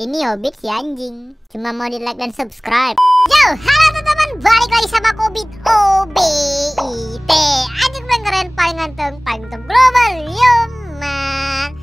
Ini Hobbit si anjing. Cuma mau di like dan subscribe. Yo, halo teman-teman, balik lagi sama Hobbit OBIT. Anjing paling keren, paling ganteng, paling top global, yo man.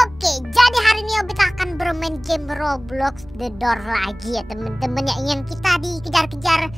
Oke, jadi hari ini Hobbit akan bermain game Roblox The Door lagi ya teman-teman ya yang kita dikejar-kejar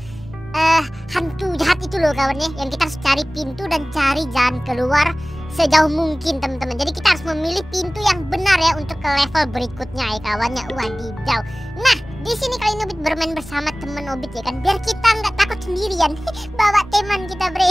eh hantu jahat itu loh kawannya yang kita harus cari pintu dan cari jalan keluar sejauh mungkin teman-teman. Jadi kita harus memilih pintu yang benar ya untuk ke level berikutnya ya kawannya wadidaw. Nah di sini kali ini Obit bermain bersama teman Obit ya kan. Biar kita nggak takut sendirian. Bawa teman kita bre.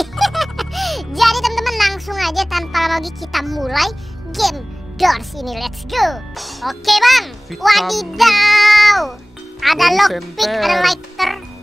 Jadi teman-teman langsung aja tanpa lama lagi kita mulai game Doors ini. Let's go. Oke bang. Vitamin. wadidaw. Ada lockpick ada lighter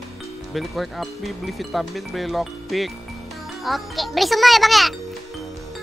beli korek api, beli vitamin, beli lockpick, Oke, beli semua ya bang ya?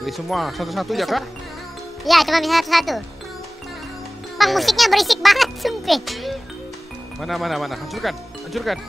beli semua satu-satu ya kak? Ya, cuma bisa satu-satu. Bang, Eh. musiknya berisik banget, sumpah. Mana mana mana, hancurkan, hancurkan.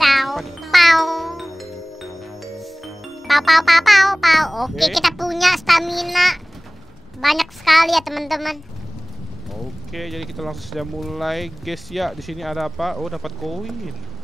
Pau, pau. Pau, pau, pau, pau, pau. Oke, Oke. kita punya stamina banyak sekali ya teman-teman. Oke, jadi kita langsung saja mulai, guys ya. Di sini ada apa? Oh, dapat koin.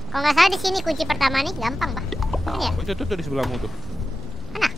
Kalau nggak salah di sini kunci pertama nih gampang ya? Oh, itu tuh, tuh di sebelahmu tuh. Mana?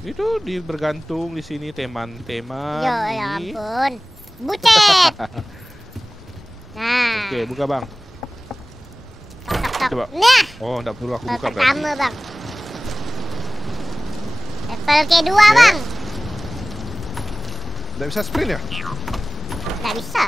Itu di bergantung di sini teman-teman. Yo, ya ampun. Bucet. Nah, Oke, buka bang. tok, tok, tok. coba. Nah, Oh, enggak perlu aku buka berarti. pertama bang. Level kedua Oke. bang. Enggak bisa sprint ya? Nggak bisa.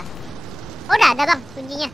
Oh, udah ada bang kuncinya.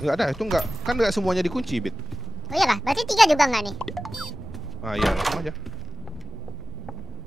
Enggak ada, itu enggak. Kan enggak semuanya dikunci, Bit. Oh iya kah? Berarti tiga juga nggak nih? Ah iya, langsung aja.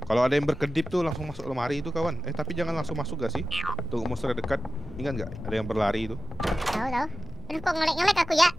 Kalau ada yang berkedip tuh langsung masuk lemari itu kawan. Eh tapi jangan langsung masuk gak sih? Tunggu monster dekat. Ingat nggak? Ada yang berlari itu. Tahu tahu. Aduh kok ngelek-ngelek aku ya?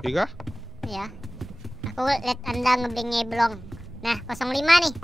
Iya? Iya. Aku lihat anda ngebleng-ngeblong. Nah 05 nih.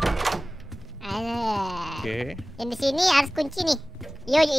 Oke. Yang di sini harus kunci nih. Yo yo.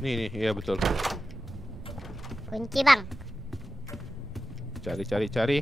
Nih nih, iya betul. Kunci bang. Cari cari cari.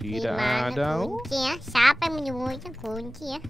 Tidak Di mana ada. kunci ya? Siapa yang menyembunyikan kunci ya?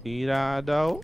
Tidak ada.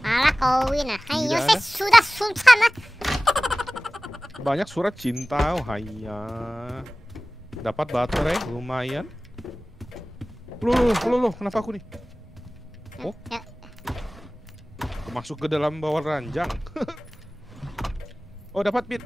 Malah koin ah. Ayo Tidak saya sudah sultan ah. Banyak surat cinta. Oh haya. Dapat baterai lumayan. Loh, loh, loh, kenapa aku nih? Oh. Ya, Masuk ke dalam bawah ranjang. oh, dapat bit.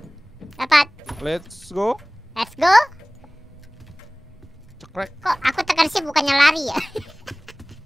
dapat. Let's go. Let's go. Cekrek. Kok aku tekan sih bukannya lari ya?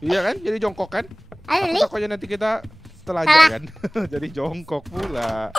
Iya kan? Jadi jongkok kan? Ayo Aku Li. takutnya nanti kita setelah Salah. kan. Jadi jongkok pula.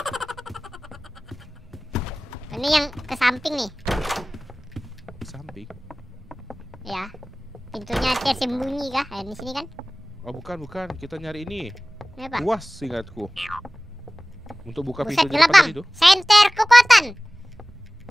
Ini yang ke samping nih. Samping. Ya. Pintunya tersembunyi kah? Eh, di sini kan? Oh bukan bukan, kita nyari ini. Apa? Luas ingatku. Untuk buka Buset pintunya gelap bang. itu. Center kekuatan.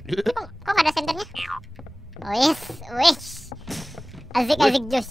Kok, kok nggak ada senternya? Wes, wes. Azik Wih. azik jus.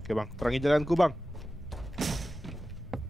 Oke bang, terangi jalanku bang.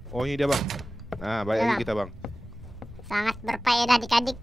Oh ini dia bang. Nah, baik Iya, lagi kita bang. Sangat berfaedah adik-adik.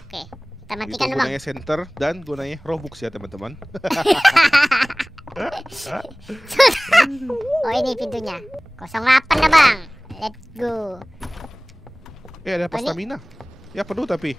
Oke, kita Itu matikan bang. gunanya center dan gunanya Robux ya teman-teman. Oh ini pintunya. 08 dah bang. Let's go. Eh ada apa stamina? Ya penuh tapi.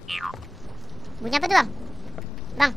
Bunyi apa tuh bang? Bang,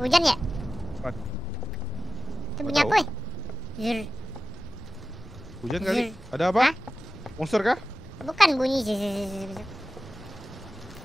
hujan ya? Apa? Itu bunyi Nggak apa? eh? Zer. Hujan kali. Zer. Ada apa? Hah? Monster kah? Bukan bunyi.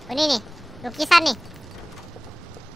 Oh, ini nih, lukisan nih.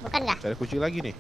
Bukan kah? Cari kunci lagi nih.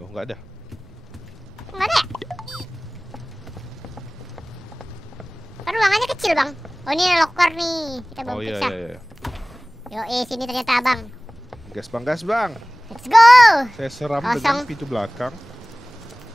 Oh nggak ada. Enggak ada. ya? Kan ruangannya kecil bang. Oh ini locker nih. Kita belum Oh iya iya iya. Yo eh sini ternyata abang. Gas bang, gas bang. Let's go. Saya seram Kosong. dengan pintu belakang.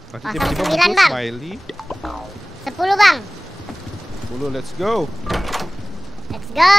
Nanti tiba-tiba sembilan, muncul Bang. smiley. 10 bang. 10 let's go. Let's go.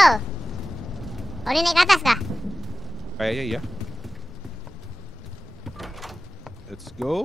Oh ini naik ke atas kah? Kayaknya iya. Let's go. Tuh,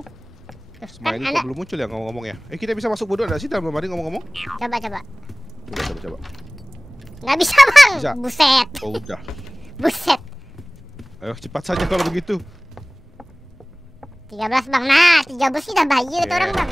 kan Smiley anda kok belum muncul ya ngomong-ngomong ya? Eh kita bisa masuk bodoh nggak sih dalam lemari ngomong-ngomong? coba coba. Coba coba coba. Nggak bisa bang. Bisa. Buset, Oh udah. buset. Ayo cepat saja kalau begitu. 13 bang. Nah, 13 kita bayi tuh orang bang.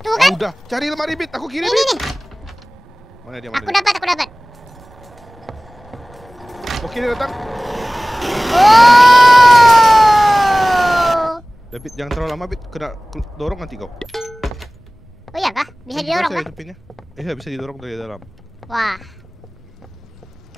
Tuh kan. udah, cari lemari bit, aku kirim. Ini nih. Mana dia? Mana Aku dapat, aku dapat. Oke, dia datang. Oh. David, jangan terlalu lama, Bit. Kena ke- dorong nanti kau. Oh iya kah? Bisa Ini didorong kah? hidupinnya. Iya, bisa didorong dari dalam. Wah.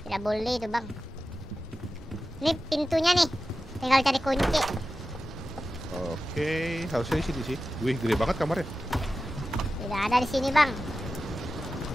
Tidak boleh itu bang. Ini pintunya nih. Tinggal cari kunci. Oke, harusnya di sini sih. Wih, gede banget kamarnya. Tidak ada di sini bang.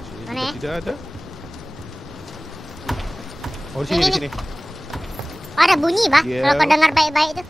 Sini Mana ya? tidak ada. Oh, di sini, Ini, di ini. sini. Oh, ada bunyi bah. Iya. Kalau kau dengar baik-baik itu.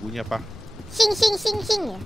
Bunyi apa? Sing sing sing sing ya.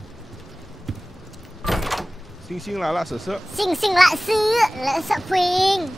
Sing sing lala sese. Sing sing lak se lak se ping.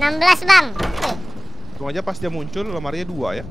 16 bang. Oke. Tunggu aja pas dia muncul lemarinya dua ya.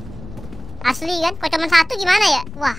Asli kan? Kok cuma satu gimana ya? Wah.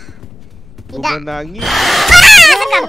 Tidak. Menangis. Ah, sekam.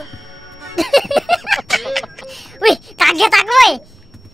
Wih, kaget aku, woi.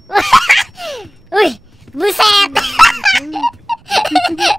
Wih, buset.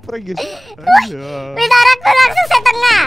Pergi. Wih, darahku langsung setengah.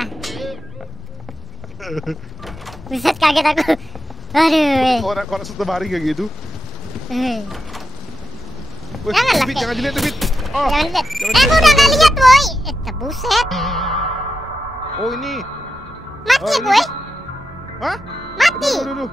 Buset, kaget aku. Aduh. Orang orang setemari kayak gitu. Wih. David, Kek. jangan dilihat David. Oh, Jangan lihat. jangan Eh, aku udah gak lihat, woi. Eh, buset. oh ini. Mati Oh, woi. Hah? Mati. Aduh, aduh, aduh.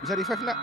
Bisa revive enggak?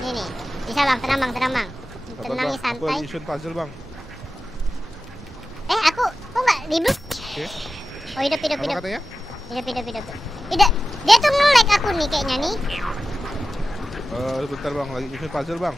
Nih, nih. Bisa, Bang. Tenang, Bang. Tenang, Bang. Tenang, nih, Aku santai. lagi mission puzzle, Bang. Eh, aku kok nggak ribut? Oke. Oh, hidup, hidup, Apa hidup. katanya? Hidup, hidup, hidup. Tidak. Dia tuh nge-lag aku nih kayaknya nih. Eh, bentar, Bang. Lagi mission puzzle, Bang.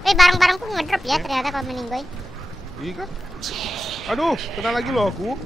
Eh, barang-barangku ngedrop ya Oke. ternyata kalau meninggoy. Iya kan? Aduh, kena lagi loh aku.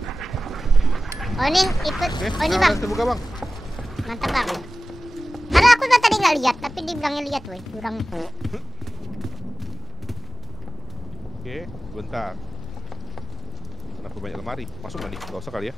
Oh, ini ikut. Oke, Oh, ini, Bang. terbuka, Bang. Mantap, Bang. Karena aku kan tadi nggak lihat, tapi dibilangnya lihat, woi. Kurang. Oke, bentar. Kenapa banyak lemari? Masuk nggak nih? Gak usah kali ya.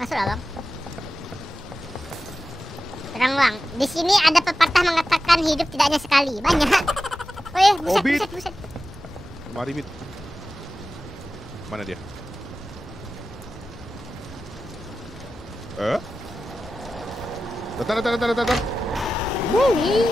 Masuk Bang. Terang, Bang. Di sini ada pepatah mengatakan hidup tidak hanya sekali. Banyak. Oh, iya, buset, Hobbit. buset, buset. Lemari bit. Mana dia? Eh? Datang, datang, datang, datang, datang. Wih,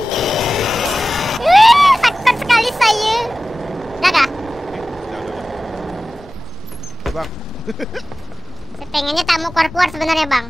takut sekali saya. Udah kah? Oke, udah, udah, udah. Bang. Saya pengennya tak mau keluar-keluar sebenarnya, Bang.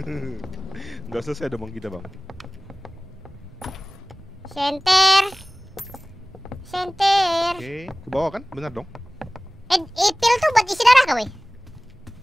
Nggak selesai dong kita, Bang. Center. Center. Oke, ke bawah kan? Benar dong. Eh, eh, pil tuh buat isi darah kah, weh?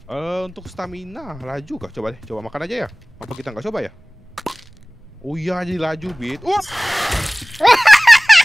Eh, untuk stamina laju kah? Coba deh, coba makan aja ya. Apa kita nggak coba ya? Oh iya, jadi laju, Bit. Wah!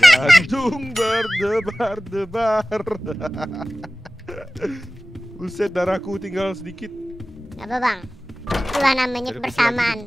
Jantung berdebar-debar. Buset, darahku tinggal sedikit. Gak apa, Bang. Itulah namanya Jadi persamaan.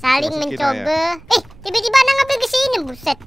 Saling Masukin mencoba. Eh, tiba-tiba ada ngambil ke sini, buset.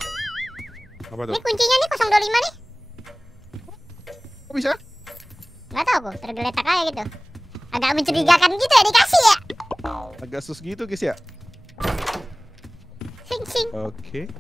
Apa tuh? Ini kuncinya nih 025 nih. Kok bisa? Gak tau kok, tergeletak aja gitu. Agak mencurigakan gitu ya dikasih ya. Agak sus gitu, guys ya. Sing sing. Oke.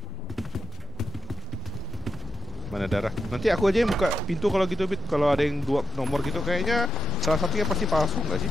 Mana darah? Nanti aku aja yang buka pintu kalau gitu, Bit. Kalau ada yang dua nomor gitu, kayaknya salah satunya pasti palsu nggak sih?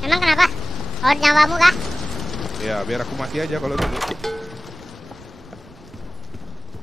Emang kenapa? Oh, nyawamu kah? Ya, biar aku mati aja kalau gitu.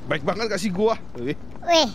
Baik banget gak sih gua? Wih. Wih.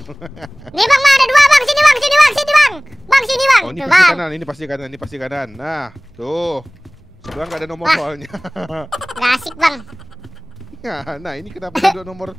Nih Bang, ada dua Bang. Sini Bang, sini Bang, sini Bang. Bang, sini Bang. Oh, ini Tuh, pasti Bang. kanan, ini pasti kanan, ini pasti kanan. Nah, tuh. Sebelah nggak ada nomor Ah. soalnya. Gak asik Bang. Ya, nah, ini kenapa ada dua nomor?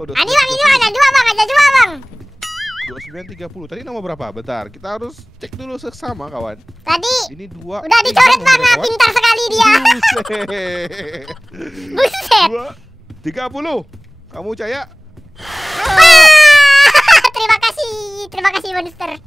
Oh, Ah, ini Bang, ini Bang, ada dua Bang, ada dua Bang. 2930. Tadi nomor berapa? Bentar, kita harus cek dulu seksama, kawan. Tadi Ini dua. udah dicoret Bang, ah, kawan? pintar sekali dia. Buset. Buset. Dua, tiga puluh. Kamu percaya? Wah, terima kasih, terima kasih monster.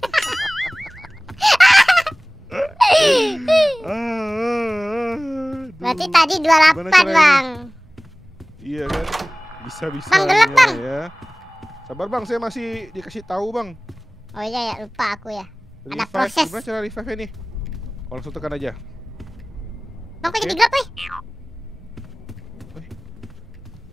Berarti tadi 28 Gimana caranya? Bang. Iya kan? Bisa bisa. Bang, gelap, Bang. Ya. Sabar bang, saya masih dikasih tahu bang. Oh iya ya, lupa aku ya. Ada Revive. proses. Gimana cara revive ini? Oh, langsung tekan aja. Bang, kok jadi gelap, weh?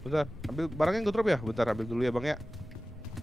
Bentar, ambil barangnya yang drop ya? Bentar, ambil dulu ya bang ya.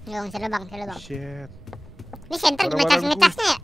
Ya bang, salah bang, salah bang. Shit. Ini center Ada gimana barangku. ngecasnya ya?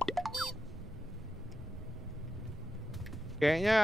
Kayaknya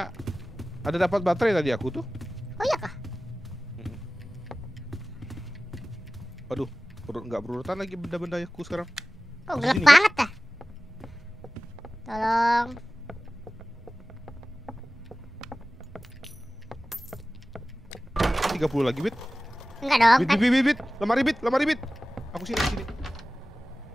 ada dapat baterai tadi aku tuh. Oh iya kah? Aduh, perut nggak berurutan lagi benda-benda aku sekarang. Di gelap banget dah. Tolong. Tiga puluh lagi, Bit. Enggak dong, Bit, kan? bit, bit, bit. Lemari, Bit. Lemari, Bit. Aku sini, sini.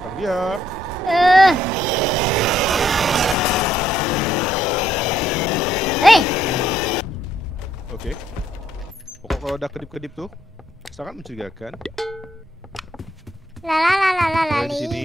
Bang dia. Eh. Hei, Oke. Pokok kalau udah kedip-kedip tuh sangat mencurigakan. la la la la la Kalau di sini.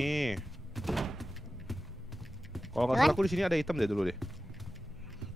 Kalau nggak salah aku di sini ada hitam deh dulu deh.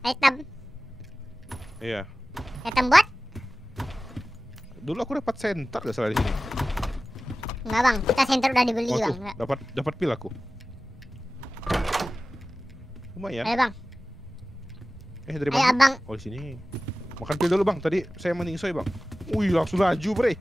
Item, Iya. item buat? Dulu aku dapat center gak salah di sini. Enggak bang, kita center udah dibeli Oh, bang. Enggak. dapat dapat pil aku. Lumayan. Ayo bang, Eh dari ayo mana? abang. Oh di sini. Makan pil dulu bang. Tadi saya meningsoy bang. Wih langsung laju bre.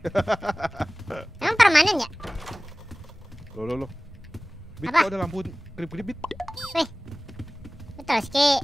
Emang permanen ya? Loh loh loh. Bit Apa? kok ada lampu kedip-kedip bit. Betul sih.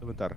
Sebentar.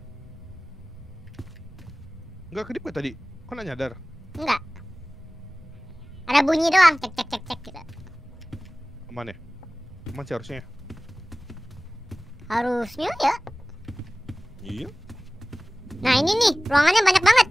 Enggak kedip kan tadi? Kok nggak nyadar? Enggak. Ada bunyi doang, cek cek cek cek gitu. Aman ya? Aman sih harusnya. Harusnya ya. Iya. Nah ini nih, ruangannya banyak banget.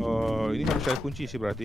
Oh ini harus saya kunci sih berarti.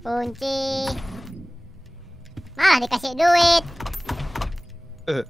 Kunci. Malah dikasih duit. Eh.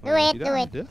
Duit, tidak duit. Ada.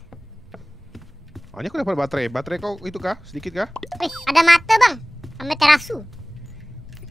Oh, ini aku dapat baterai. Baterai kau itu kah? Sedikit kah? Wih, ada mata bang. Sama terasu.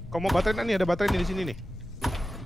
Kau mau baterai nih? Ada baterai nih di sini nih.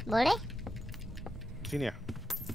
Boleh? Sini ya.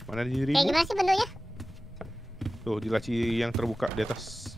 Mana di Kayak gimana sih bentuknya? Tuh di laci yang terbuka di atas.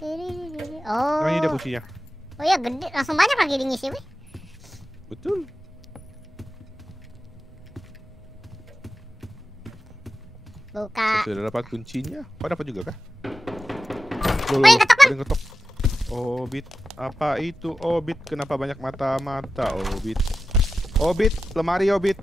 Oh. Nah, ini dia kuncinya. Oh iya gede, langsung banyak lagi diisi wih. Betul. Buka. Sudah dapat kuncinya. Kau dapat juga kah? Oh, Loh, loh, ketok, ada ketok. Oh, bit. Apa itu? Oh, bit. Kenapa banyak mata-mata? Oh, bit. Oh, bit. Lemari, oh, bit.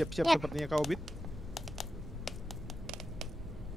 Siap-siap Ya. sepertinya kau, bit.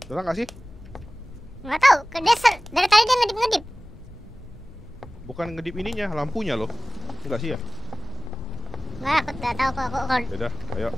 Datang nggak sih? Nggak tahu, ke dia ser- dari tadi dia ngedip-ngedip. Bukan ngedip ininya, lampunya loh. Enggak sih ya? Nggak, aku nggak tahu kok. kok, kok. Beda. Ayo.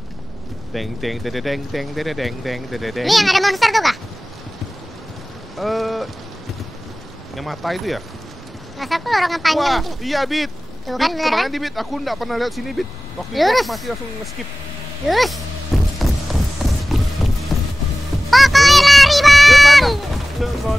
Teng teng teng teng teng teng teng teng teng teng. Ini yang ada monster tuh kah? Eh yang mata itu ya? Masa aku lorong yang panjang Wah, iya Bit. Tuh kan bener kan? kemarin di Bit, aku nggak pernah lihat sini Bit. Waktu itu Lurus. aku masih langsung nge-skip. Lurus. Pokoknya lari bang.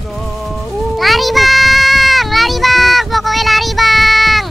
Uh. Lari bang, lari bang. Pokoknya lari bang.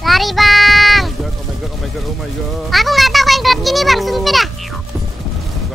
Lari bang. Oh my god, oh my god, oh my god. Aku nggak tahu yang gelap gini bang, sumpah dah.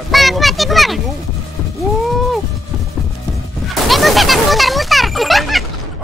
Bang, aku mati, Bang. Wuh. Eh buset, aku mutar-mutar.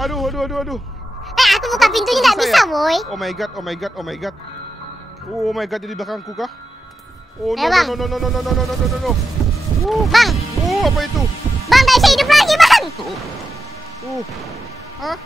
Aduh, aduh, aduh, aduh. eh aku buka pintunya nggak Bisa ya? boy. Oh my god, oh my god, oh my god. Oh my god, di belakangku kah? Oh no, Eh, Bang. no, no, no, no, no, no, no, no, no, no, no. Uh, Bang, uh, apa itu? bang nggak bisa hidup lagi bang. Uh, hah?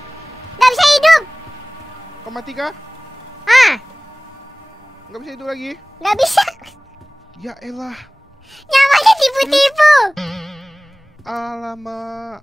Nggak bisa hidup. Kau mati kah? Ah, Nggak bisa hidup lagi? nggak bisa. Ya elah. Nyamanya tipu-tipu. Alamak.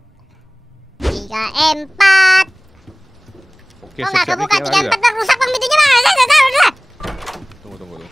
Tiga empat. Oke, Oh nggak kebuka tiga empat bang rusak bang pintunya bang. Udah. Tunggu, tunggu, tunggu.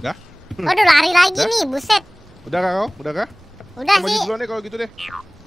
Udah? Waduh lari lagi Udah? nih, buset. Udah kah kau? Udah kah? Udah Kau sih. duluan deh kalau gitu deh.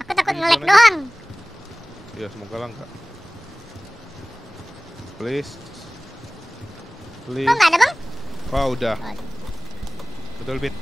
Aku takut ngelek doang. Ya semoga lah enggak. Please. Please. Kok nggak ada bang? Oh, udah. Oh. Betul, Bit.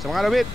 Semangat, Bit.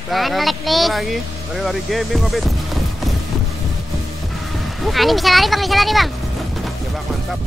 Kita Jangan akan lagi. Lari-lari gaming, Bit. Ah ini bisa lari bang, bisa lari bang. Ya, Bang, mantap.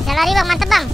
Bisa lari bang, mantep bang.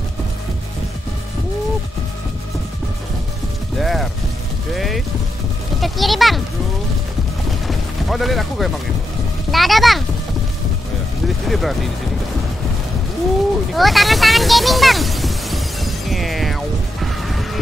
There. Oke. Okay. Ke kiri, Bang. Oh, dari lihat aku gak emang itu? Ya? Enggak ada, Bang. Oh, ya. di sini berarti di sini. Uh, ini Oh, tangan-tangan gaming, Bang. Ngew.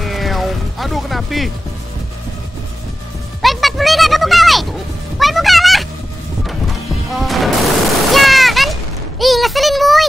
Ngew. Aduh, kenapa? Wait, 40 ini enggak buka, wey. Weh, buka lah. Ah. Ya, kan? Ih, ngeselin, boy.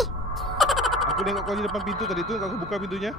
aku nengok kau di depan pintu tadi itu, aku buka pintunya.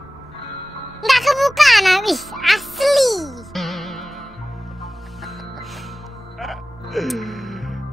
Wis asli.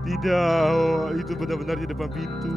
Tidak, oh, itu benar-benar di depan pintu.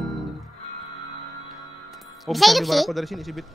Oh, Bisa hidup sih. dari sini sih, Bit.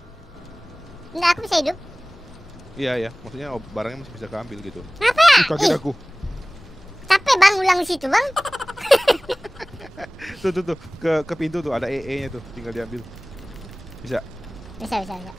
Nggak aku bisa hidup. Iya, iya. Maksudnya oh, barangnya masih bisa keambil gitu. Kenapa ya? Ih, kaget aku. capek bang ulang di situ bang. Tuh, tuh, tuh. Ke, ke pintu tuh ada EE-nya tuh. Tinggal diambil. Bisa. Bisa bisa bisa.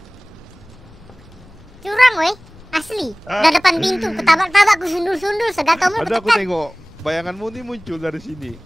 Curang weh, asli. Ah. Udah depan pintu, ketabak-tabak, ku sundul-sundul, sedatomu Ada aku tengok bayanganmu nih muncul dari sini.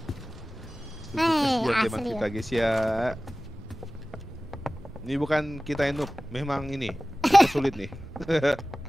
Hei, Kasihan teman asli, kita guys ya. Ini bukan kita yang noob, memang ini sulit nih.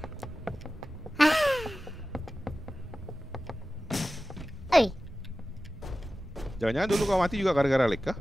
Jangan-jangan dulu kau mati juga gara-gara lag kah?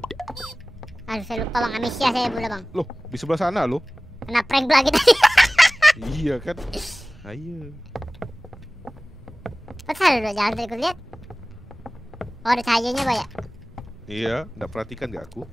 aduh saya lupa bang, amnesia saya pula bang. Loh, di sebelah sana loh. Kena prank pula kita. iya kan? Ayo. Pasal udah jangan tadi lihat. Oh ada cahayanya pak ya? Iya, enggak perhatikan gak aku?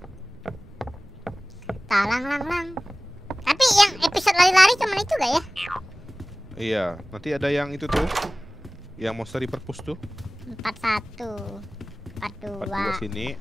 Talang lang lang. Tapi yang episode lari-lari cuman itu gak ya? Iya, nanti ada yang itu tuh. Yang monster di perpus tuh. Empat satu, empat dua. sini.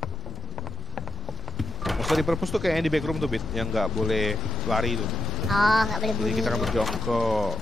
Monster di perpus tuh kayak yang di backroom tuh, Bit, yang nggak boleh lari tuh. Oh nggak boleh Jadi bunyi. kita akan berjongkok.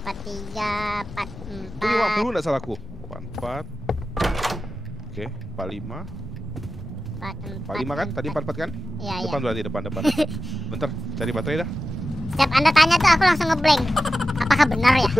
Empat tiga, empat empat. 50 enggak salahku? 44. Oke, 45. Empat empat. 45 kan? Tadi 44 kan? Iya iya. Depan berarti depan depan. Bentar, cari baterai dah. Setiap anda tanya tuh aku langsung ngeblank. Apakah benar ya?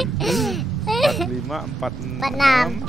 45, 46. 46.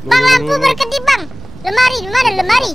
Loh, Bang lampu berkedip bang. Lemari mana lemari?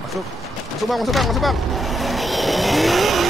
Masuk. Masuk bang, masuk bang, masuk bang.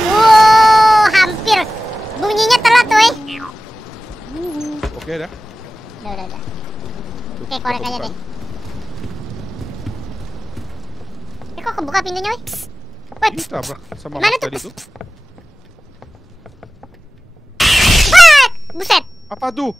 Wow hampir. Bunyinya telat tuh eh. Oke dah. Udah udah udah. Oke korek aja deh. Eh kok kebuka pintunya weh? Wait, sama Mana tuh? tadi tuh. Buset. Apa tuh?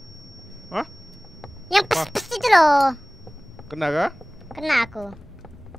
Yang Wah. pes pes itu loh. Kena kah? Kena aku.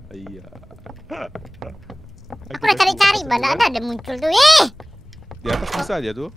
Iya. Aku udah cari-cari, mana ada ada muncul tuh. Eh, Di atas bisa aja tuh.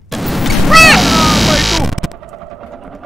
wah, Apa itu?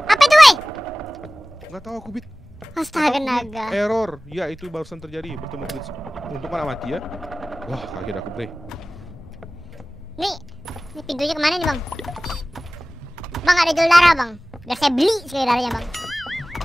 apa itu weh? Nggak tahu aku bit. Astaga naga. Error. Ya itu barusan terjadi bertemu glitch. Untung mana mati ya. Wah kaget aku bre. Nih, ini pintunya ke mana nih bang? Bang ada jual darah bang. Biar saya beli sekali darahnya bang.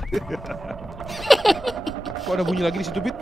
Kok ada bunyi lagi di situ bit?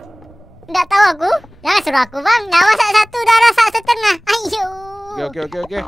Nggak tahu aku. Jangan suruh aku bang. Nyawa sak satu, darah sak setengah. Ayo. Oke oke oke oke.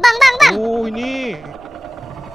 Bang, bang, bang. Oh ini.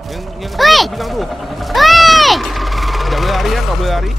Yang yang aku bilang tuh. Woi. Nggak boleh lari ya, boleh lari.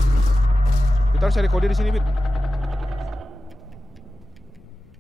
Kita harus cari kode di sini bit.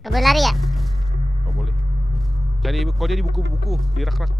Nggak boleh lari ya? Nggak boleh. Cari kode di buku-buku di rak-rak.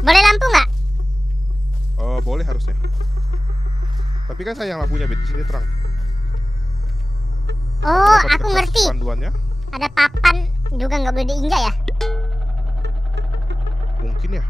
Boleh lampu nggak? Oh boleh harusnya. Tapi kan sayang lampunya bit. Di sini terang. Oh, Dapat aku ngerti. Panduannya. Ada papan juga nggak boleh diinjak ya? Mungkin ya.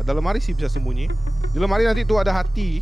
Ada lemari sih bisa sembunyi. Di lemari nanti tuh ada hati.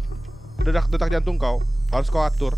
Detak detak jantung kau. Harus kau atur.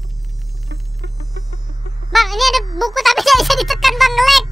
Bang, ini ada buku tapi tidak bisa ditekan bang ngelag.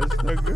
Astaga.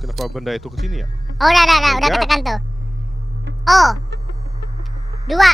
Kenapa benda itu ke sini ya? Oh, udah, udah, udah, udah Ya. ketekan tuh. Oh, dua.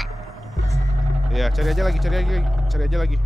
Ya cari aja lagi, cari aja lagi, cari aja lagi.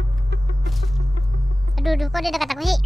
Aduh, aduh, kok dia dekat aku sih?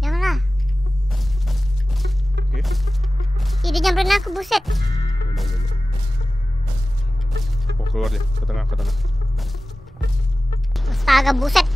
Janganlah. Oke. Ih, dia nyamperin aku, buset. Loh, loh, loh, loh. Oh keluar dia, ke tengah, ke tengah. Astaga, buset.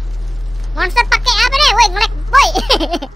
Monster pakai apa deh? Woi, ngelag, boy.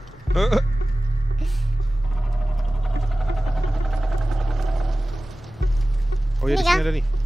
Oh ya Ini di kan? sini ada nih.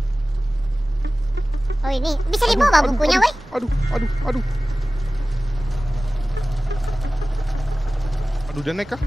Oh, ini bisa dibawa aduh, bukunya, woi. Aduh, aduh, aduh. Aduh, udah naik kah?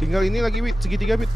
Tinggal ini lagi, Wit. Segitiga, Wit.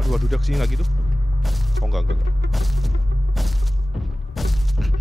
Aduh, aduh, udah ke sini lagi tuh. Oh, enggak, enggak, enggak.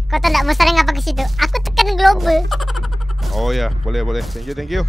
Kau tak monster ngapa ke situ? Aku tekan global. Oh ya, boleh, boleh. Thank you, thank you.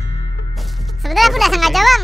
Sebenarnya aku udah sengaja, Bang.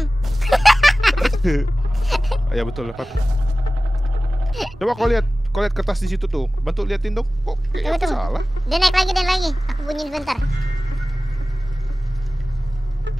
ya betul dapat. Coba kau lihat, kau lihat kertas di situ tuh. Bantu liatin dong. Kok kayaknya tunggu. salah? Dia naik lagi, dia naik lagi. Aku bunyiin sebentar.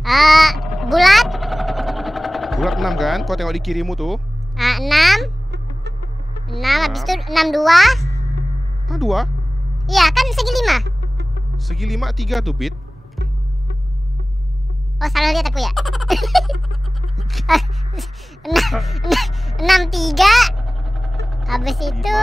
Ah, bulat. Bulat 6 kan? Kau tengok di kirimu tuh. Ah, 6. 6 habis itu 62. Ah, dua. Iya, kan segi 5. Segi lima tiga tuh bit. Oh, salah lihat aku ya. 63. Habis itu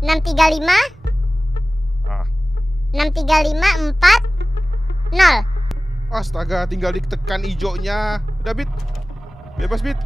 635, Ah, 635 4 0. astaga, tinggal ditekan hijaunya. Udah bit. Bebas bit.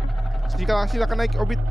Silakan silakan naik obit.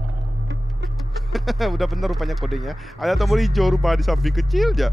Udah bener rupanya kodenya. Ada tombol hijau rupa di samping kecil ya.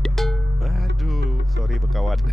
Aduh, sorry berkawan.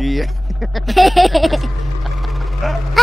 Iya.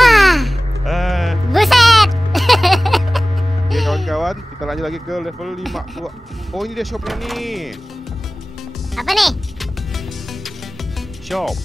kawan-kawan, kita lanjut lagi ke level 5 Wah, Oh ini dia shopnya nih Apa nih? Shop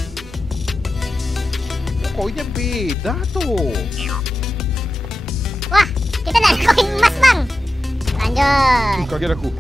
Oh, Koinnya beda tuh Wah, kita dapat koin emas, Bang. Lanjut. Uh, kaget aku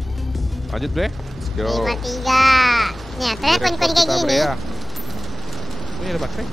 Lanjut bre Let's go 53. Nih, ternyata koin-koin kayak gini. Ya. Oh ini ada baterai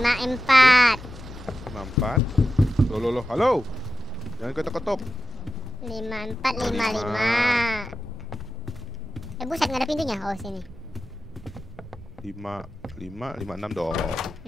54. 54 Loh loh loh, halo. Jangan ketok-ketok. 54 55. Eh, buset nggak ada pintunya. Oh, sini. 5 5 56 dong.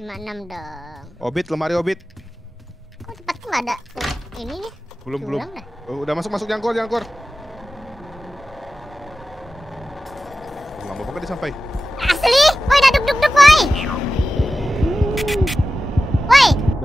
56 dong. Obit, lemari obit. Kok tempatku nggak ada? Oh, ini nih? Belum belum. oh, Udah masuk masuk. Jangkor jangkor. Lama banget dia sampai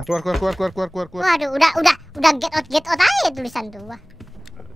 keluar keluar keluar keluar keluar keluar keluar Waduh, udah udah udah get out get out aja tulisan tuh. Wah,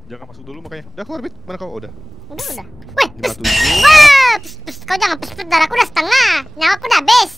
Jangan masuk dulu makanya Udah keluar bit Mana kau? Udah udah udah. Woi, pes, 57 wah, pes, pes, kau jangan pes pes darahku udah setengah. Nyawaku udah habis.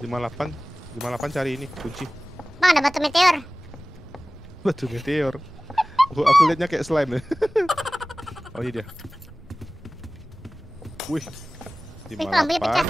58 58 cari ini kunci Bang, ada batu meteor. batu meteor aku, aku liatnya kayak slime oh ini dia wih Wih, kok lampunya pecah.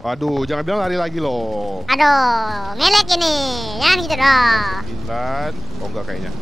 58 Waduh, jangan bilang lari lagi loh. Aduh, ngelek ini. Jangan gitu dong. 9. Oh enggak kayaknya.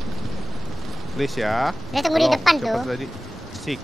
Please ya. Dia tunggu di Tolong, depan cepat tuh. Tadi. Sik.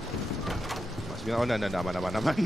Mas bilang oh, enggak, enggak, aman, aman, aman.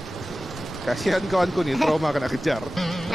Kasihan kawanku nih, trauma kena kejar. 60.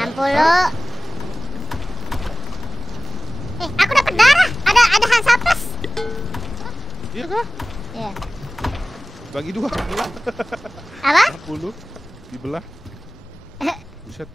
Eh, aku dapat darah. Ada ada Hansaplus. Iya kah? Iya. Bagi dua. Apa? 60 dibelah. Buset.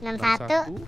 61. 61.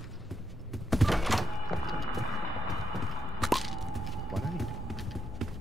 Mana nih?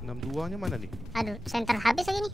62 nya mana nih? Aduh, center habis lagi nih.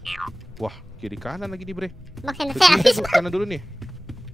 Wah, kiri kanan lagi nih, Bre. Bang, center saya habis. kanan dulu nih.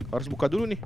Harus buka dulu nih.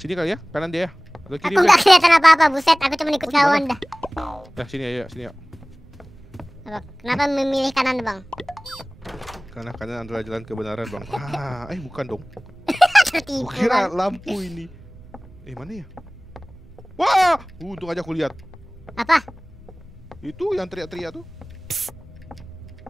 Sini kali ya, kanan dia ya. Atau kiri, Aku nggak kelihatan apa-apa, buset. Aku cuma ikut Oh, kawan dah. Ya, sini ya, sini ya. Apa? Kenapa memilih kanan, Bang? Karena kanan adalah jalan kebenaran, Bang. Ah, eh bukan dong. Gua kira lampu ini. Eh, mana ya? Wah, untung aja aku lihat. Apa? Itu yang teriak-teriak tuh.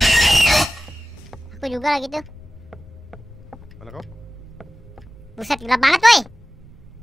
Aku juga lagi tuh. Mana kau? Buset, gelap banget, woi.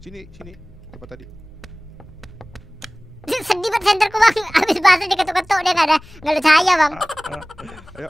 Sini, sini. Apa tadi? Sedih banget senterku, Bang. Habis bahasa diketuk-ketuk dia nggak ada nggak ada cahaya, Bang. Ayo.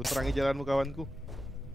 Ku terangi jalanmu kawanku.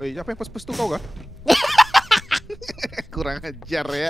Eh, apa yang pes-pes tuh kau kah? Kurang ajar ya.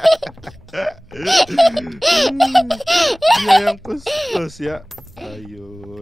Dia yang pes-pes ya. Ayo.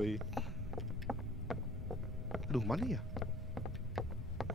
Aduh, mana ya?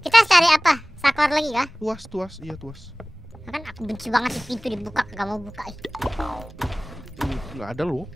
Kita cari apa? Saklar lagi kah? Tuas, tuas, iya tuas. Kan aku benci banget sih pintu dibuka, gak mau buka. ih. Uh, nggak ada loh.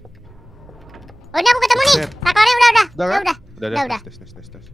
Oh, ini aku ketemu nih. Buset. Saklarnya udah, udah. Udah Udah, kan? udah. Udah, Udah, udah. Tes, tes, tes, tes.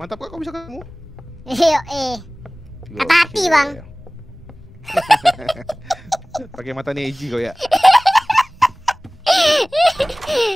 Mantap kok, kau bisa ketemu. Iya, eh. Hati-hati, Gokil. Bang. Pakai mata Neji kau ya.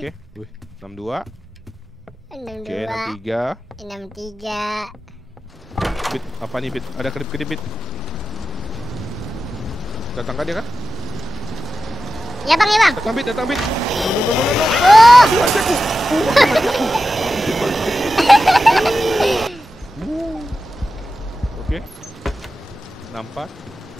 Oke, wih, 62. Oke, 62, 63. 63. Bit, apa nih bit? Ada kedip-kedip bit. Datang kan dia kan? Ya, Bang, ya, Bang. Datang bit, datang bit. No. Oh,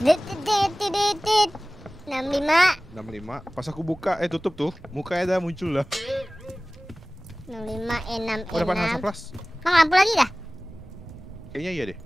dit dit dit dit. 65 65 Pas aku buka Eh tutup tuh. Mukanya dah muncul lah. 65 E6 Oh dapat Hansa E6 Plus? Bang lampu lagi dah? Kayaknya iya deh.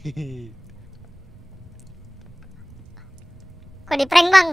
Kok di prank bang?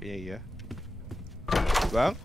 Kayaknya iya. Bang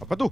Apa tuh?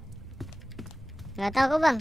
Gak tau aku bang.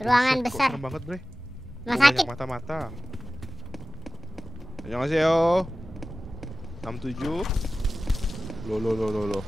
Ruangan Buset, besar. serem banget bre. Rumah sakit. mata-mata. Annyeonghaseyo 67 Lo lo lo lo lo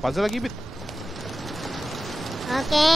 Puzzle lagi bit. Oke.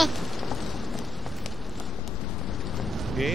Oke.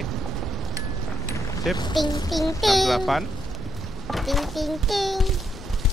Sip. Ting ting ting. 68 Ting ting ting.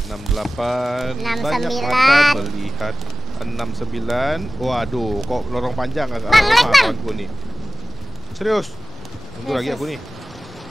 68 69. Banyak mata melihat 69 Waduh Kok lorong panjang agak bang. kawanku nih. Serius? Tunggu Yes, lagi yes. aku nih.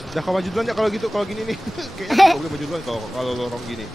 Udah kau maju duluan ya kalau gitu Kalau gini nih. Kayaknya kau boleh maju duluan kalau kalau lorong gini.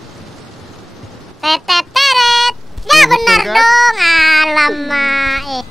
Tetet teret Ya Oh, betul benar kan? dong. Alamak Eh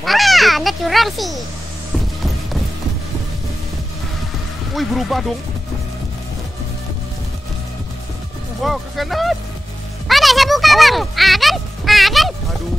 Ah anda curang sih. Wih berubah dong. Wow ke saya buka, oh. Bang. Ah, kan? Ah, kan? Aduh.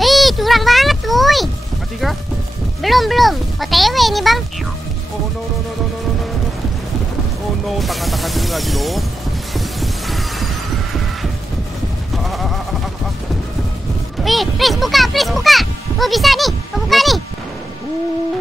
Ih, curang banget, woi. Mati kah? Belum, belum. OTW ini, Bang. Oh, no, no, no, no, no, no, no. Oh, no. Tangan-tangan dulu lagi, loh. Ah, ah, ah, ah, ah, ah. Please, please buka, please buka. Gua bisa nih, gua buka nih. Uh.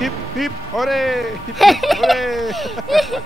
Hip, hip, ore. Hip, hip, ore.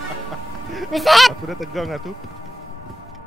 Buset. Aku udah tegang, tuh.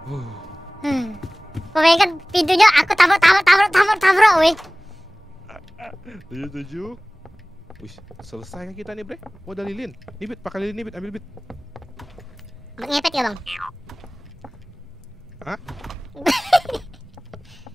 Uh. Pemainkan pintunya aku tabrak tabrak tabrak tabrak tabrak weh. Tujuh tujuh. Wih, selesai kan kita nih bre? Mau ada lilin. Nih bit pakai lilin nih bit. Ambil bit. Ngepet ya bang?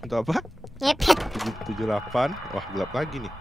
Untuk apa? Ngepet. Tujuh tujuh delapan. Wah gelap lagi nih.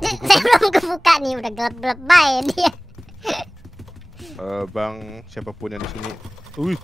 Saya belum kebuka nih udah gelap-gelap baik dia. Eh, bang siapa pun yang di sini. Wih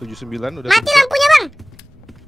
tujuh sembilan udah Mati lampunya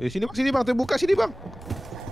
Eh sini bang, sini bang, terbuka sini bang.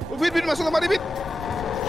Oh, bit, bit masuk lemari bit.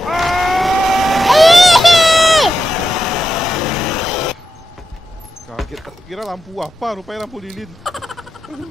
Ah! Kaget, aku kira lampu apa, rupanya lampu lilin. 80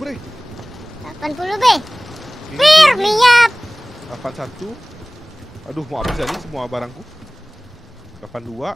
bre. 80 B Fir minyak 81. Aduh, mau habis nih semua barangku. 82.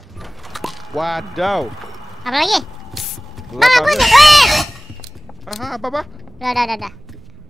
Wadaw. Apa lagi? Bang aku. Eh Aha, apa apa? Udah udah udah, udah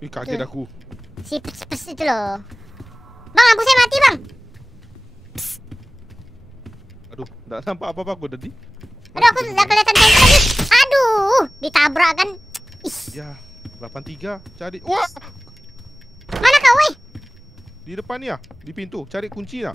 Ih, kaget aku. Si pes pes itu loh Bang lampu saya mati bang Aduh, enggak nampak apa-apa aku tadi. Aduh aku nggak kelihatan tempe lagi Aduh Ditabrak kan Ih Ya, 83. Cari. Wah, Mana kau weh di depan ya, di pintu. Cari kunci ya.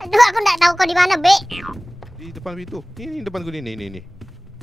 Aduh aku nggak tahu kau di mana B Di depan pintu. Ini, depan gue ini, ini, ini.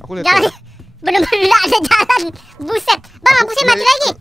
Aku lihat. Jangan. Bener-bener nggak ada jalan Buset Bang lampu saya mati lagi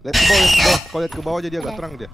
bawah, lihat ke bawah. Kalau lihat ke bawah jadi agak terang dia.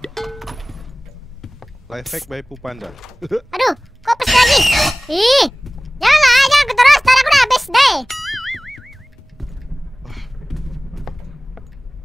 Life hack by Pupanda. Aduh kok pes lagi Ih Janganlah jangan aku terus Ntar aku udah habis deh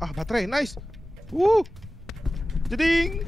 ah, baterai, nice. Uh. Jeding.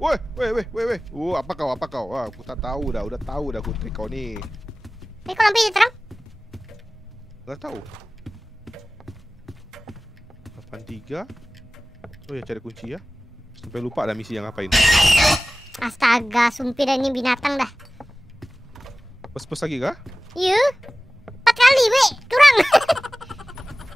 Woi, woi, woi, woi, woi. Uh, apa kau, apa kau? Wah, aku tak tahu dah, udah tahu dah aku trik kau ni. Eh kok lampu terang Enggak tahu. 83. Oh ya, cari kunci ya. Sampai lupa dah misi yang ngapain. Astaga sumpir ini binatang dah Pes-pes lagi kah? Iya Empat kali be Curang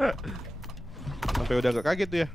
Sampai udah agak kaget tuh ya.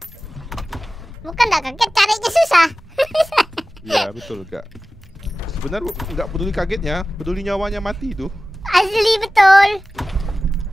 Bukan dah kaget carinya susah Iya, betul, Kak. Sebenarnya nggak peduli kagetnya, peduli nyawanya mati itu. Asli betul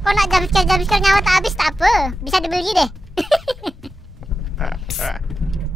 Kau nak jam-jam jam nyawa tak habis tak apa Bisa dibeli deh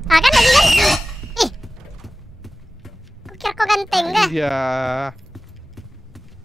Ah kan tadi kan Ih Kau kira kau ganteng dah Iya.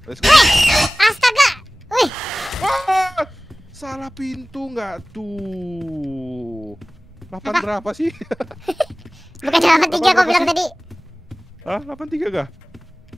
Let's go. Astaga Wih Wah, salah pintu nggak tuh? Delapan Apa? berapa sih? Bukan cuma tiga kau Apa-apa bilang sih? tadi Hah? Delapan tiga kah?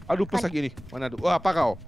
Aduh, lagi nih. Mana tuh? Wah, apa kau?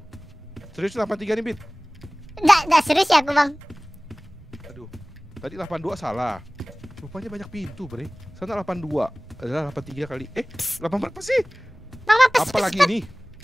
Serius delapan tiga nih, Bit? Nggak, nggak serius ya aku bang Aduh. Tadi 82 salah. Rupanya banyak pintu, bre. Sana 82. Adalah 83 kali. Eh, 8 berapa sih? Mama pes, Apa pes, lagi pes. ini?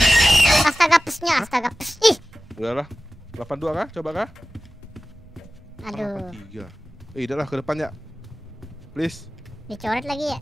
Astaga pesnya, astaga pes. Ih, Udahlah. 82 kah? Coba kah? aduh. 83. Eh, udahlah ke depan ya. Please. Dicoret lagi ya.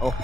Oh.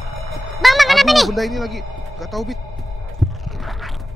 Bang, bang, kenapa nih? benda ini lagi. Gak tahu, Bit.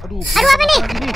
Aduh, Aduh, apa nih? Lagi nih?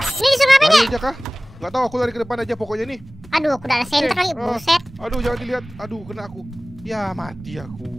Ini disuruh apa Lari nih? aja kah? Gak tahu, aku lari ke depan aja pokoknya nih. Aduh, aku udah ada center lagi, oh. buset. Aduh, jangan dilihat. Aduh, kena aku. Ya, mati aku.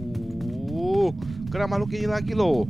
Kena makhluk ini lagi loh.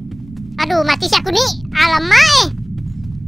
Aduh, mati si aku nih. Alamak.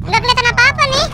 Nggak kelihatan apa-apa nih.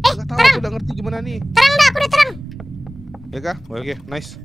Eh, tahu, terang, aku udah ngerti gimana nih. terang dah, aku udah terang. Ya kah? Oke, nice.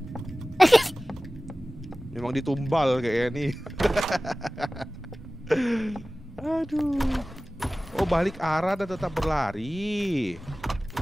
Memang ditumbal kayaknya nih. Aduh. Oh, balik arah dan tetap berlari.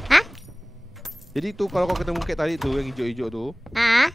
Hah? Jadi tuh kalau kau ketemu kayak tadi tuh yang hijau-hijau tuh, Ah,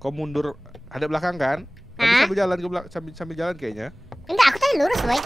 kau mundur ada belakang kan? Tapi Hah? sambil jalan ke belak sambil, sambil jalan kayaknya. enggak, aku tadi lurus, boy.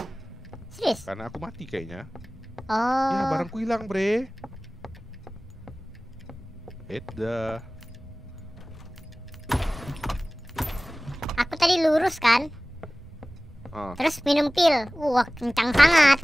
Serius? Karena aku mati kayaknya. Oh. Ya, barangku hilang, Bre. Eda. Aku tadi lurus kan, Ah. terus minum pil. Wah, kencang sangat.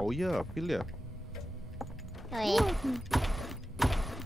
Oh iya, pil ya. Woi,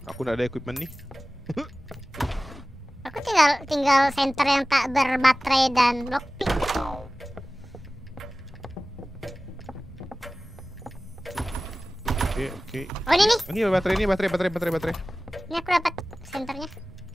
Aku nggak ada equipment nih. aku tinggal tinggal center yang tak berbaterai dan lockpick. Oke, oke. Oh, ini nih. Ini baterai ini baterai baterai baterai baterai. Ini aku dapat senternya.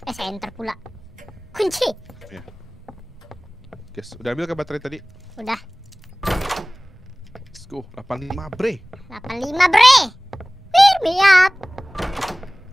Eh, center pula. Kunci. Guys, udah ambil ke baterai tadi. Udah. Go. 85 bre. 85, bre. Beer me up.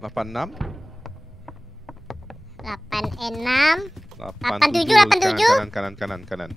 86 86 87 87. kanan kanan kanan kanan.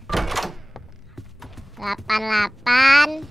88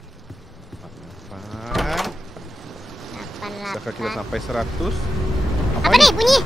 8 Sekarang kita 88 sampai 100. Apa nih bunyi?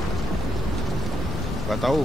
Gak tahu.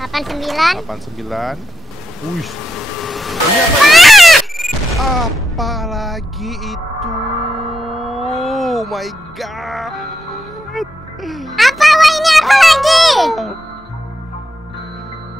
89 89. Wih. Ini apa? Apa lagi itu? Oh my god. Apa wah ini apa lagi?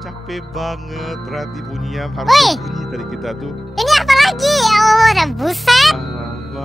Capek banget berarti bunyinya harus Woi. bunyi dari kita tuh. Ini apa lagi? Oh, udah buset.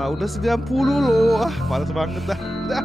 Ah, udah 90 loh. Ah, males banget dah. Dah.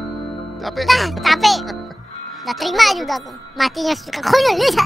Capek. Dah, capek. Udah terima juga aku. Matinya suka konyol ya.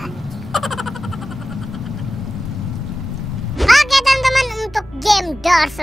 Oke teman-teman untuk game Doors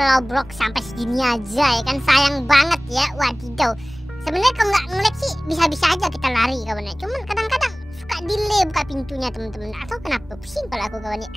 sampai segini aja ya kan? Sayang banget ya. Wadidaw sebenarnya kalau nggak ngeliat sih bisa-bisa aja kita lari kawannya cuman kadang-kadang suka delay buka pintunya teman-teman. Atau kenapa? Pusing kalau aku kawannya.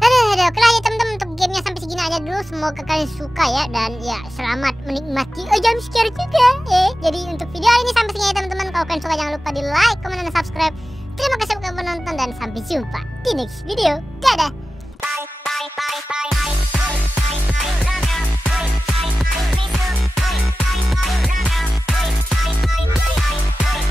Aduh aduh oke lah ya teman-teman. Untuk gamenya sampai segini aja dulu. Semoga kalian suka ya. Dan ya selamat menikmati. Oh, jam scare juga. Eh jadi untuk video hari ini sampai segini ya teman-teman. Kalau kalian suka jangan lupa di like comment dan subscribe. Terima kasih buat menonton dan sampai jumpa di next video. Dadah